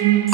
¿Qué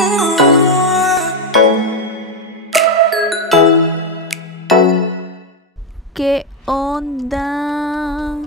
onda?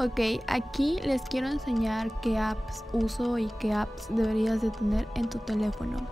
Ok, aquí les quiero enseñar qué apps uso y qué apps deberías de tener en tu teléfono.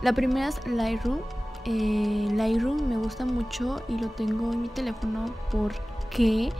La primera es Lightroom. Eh, Lightroom me gusta mucho y lo tengo en mi teléfono. ¿Por qué?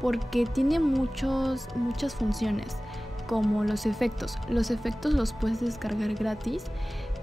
Porque tiene muchos, muchas funciones como los efectos. Los efectos los puedes descargar gratis,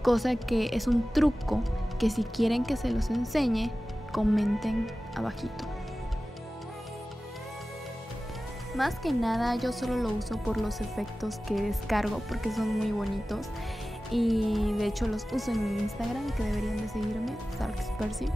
cosa que es un truco que si quieren que se los enseñe, comenten abajito. Más que nada yo solo lo uso por los efectos que descargo porque son muy bonitos y de hecho los uso en mi Instagram que deberían de seguirme, Percy.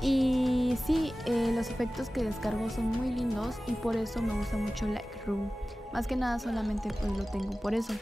Y sí, eh, los efectos que descargo son muy lindos y por eso me gusta mucho Lightroom. Más que nada solamente pues lo tengo por eso.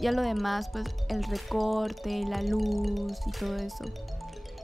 Ya lo demás pues el recorte, la luz y todo eso.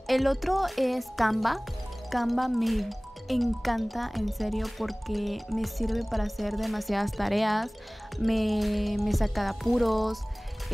El otro es Canva. Canva me encanta en serio porque me sirve para hacer demasiadas tareas, me, me saca de apuros,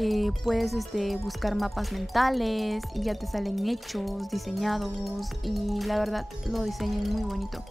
eh, puedes este, buscar mapas mentales y ya te salen hechos, diseñados y la verdad lo diseñan muy bonito.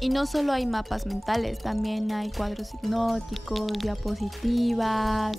Y no solo hay mapas mentales, también hay cuadros hipnóticos, diapositivas,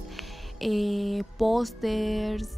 eh, pósters,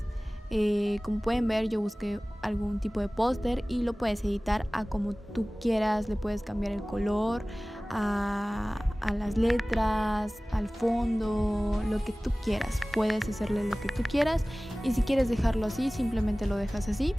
eh, como pueden ver, yo busqué algún tipo de póster y lo puedes editar a como tú quieras. Le puedes cambiar el color, a, las letras, al fondo, lo que tú quieras. Puedes hacerle lo que tú quieras. Y si quieres dejarlo así, simplemente lo dejas así.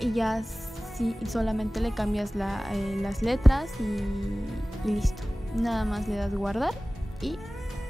Y ya si, solamente le cambias eh, las letras y listo. Nada más le das guardar y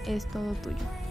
es todo tuyo.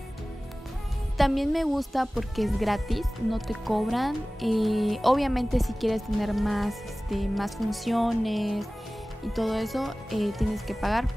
También me gusta porque es gratis, no te cobran. Eh, obviamente si quieres tener más, este, más funciones y todo eso, eh, tienes que pagar.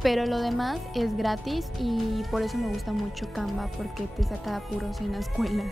Pero lo demás es gratis y por eso me gusta mucho Canva porque te saca apuros en la escuela.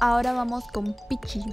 Ahora vamos con Pichi.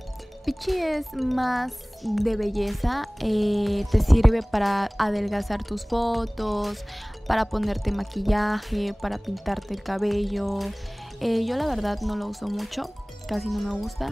Pichi es más de belleza, eh, te sirve para adelgazar tus fotos, para ponerte maquillaje, para pintarte el cabello. Eh, yo la verdad no lo uso mucho, casi no me gusta,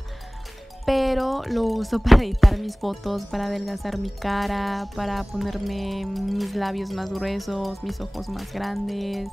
pero lo uso para editar mis fotos, para adelgazar mi cara, para ponerme mis labios más gruesos, mis ojos más grandes,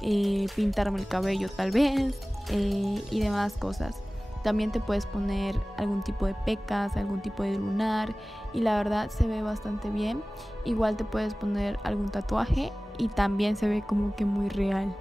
eh, pintarme el cabello tal vez y demás cosas. También te puedes poner algún tipo de pecas, algún tipo de lunar y la verdad se ve bastante bien. Igual te puedes poner algún tatuaje y también se ve como que muy real.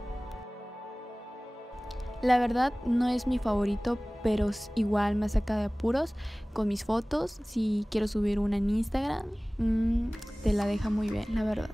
La verdad no es mi favorito, pero igual me saca de apuros con mis fotos. Si quiero subir una en Instagram, mm, te la deja muy bien, la verdad.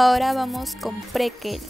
Ahora vamos con Prequel.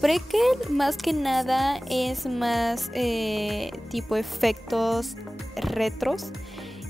Prequel más que nada es más eh, tipo efectos retros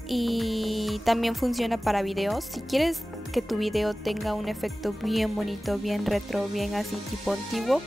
y también funciona para videos. Si quieres que tu video tenga un efecto bien bonito, bien retro, bien así tipo antiguo,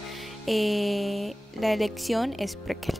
eh, la elección es Prequel.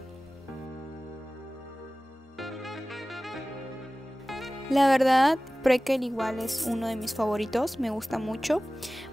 La verdad, Prequel igual es uno de mis favoritos, me gusta mucho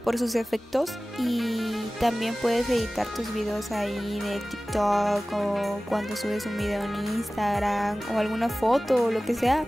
por sus efectos y también puedes editar tus videos ahí de TikTok o cuando subes un video en Instagram o alguna foto o lo que sea.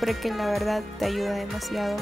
Prequel la verdad te ayuda demasiado.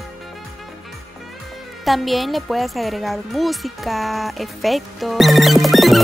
También le puedes agregar música, efectos,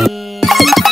eh,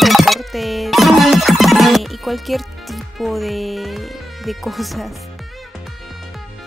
recortes eh, y cualquier tipo de, de cosas.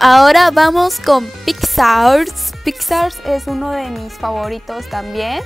Ahora vamos con Pixar. Pixar es uno de mis favoritos también.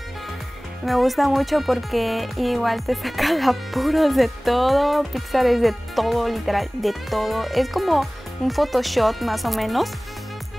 Me gusta mucho porque igual te saca de apuros de todo. Pixar es de todo, literal, de todo. Es como un Photoshop más o menos,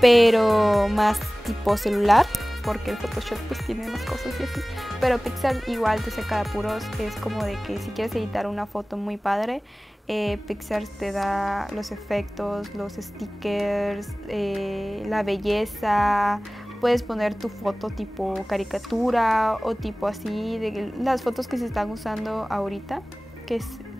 pero más tipo celular, porque el Photoshop pues tiene más cosas y así. Pero Pixar igual te saca de apuros. Es como de que si quieres editar una foto muy padre, eh, Pixar te da los efectos, los stickers, eh, la belleza. Puedes poner tu foto tipo caricatura o tipo así, de las fotos que se están usando ahorita, que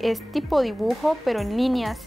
es tipo dibujo, pero en líneas.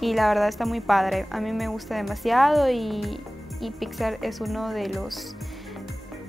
Y la verdad está muy padre. A mí me gusta demasiado y, y Pixar es uno de los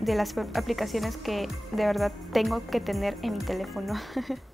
de las aplicaciones que de verdad tengo que tener en mi teléfono.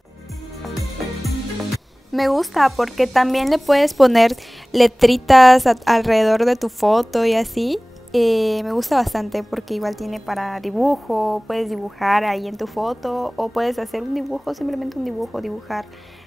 Me gusta porque también le puedes poner letritas alrededor de tu foto y así. Eh, me gusta bastante porque igual tiene para dibujo, puedes dibujar ahí en tu foto o puedes hacer un dibujo, simplemente un dibujo, dibujar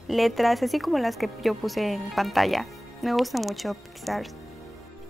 letras, así como las que yo puse en pantalla. Me gusta mucho Pixar.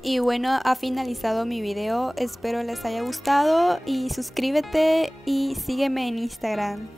Y bueno, ha finalizado mi video, espero les haya gustado y suscríbete y sígueme en Instagram.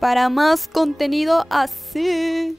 Para más contenido así.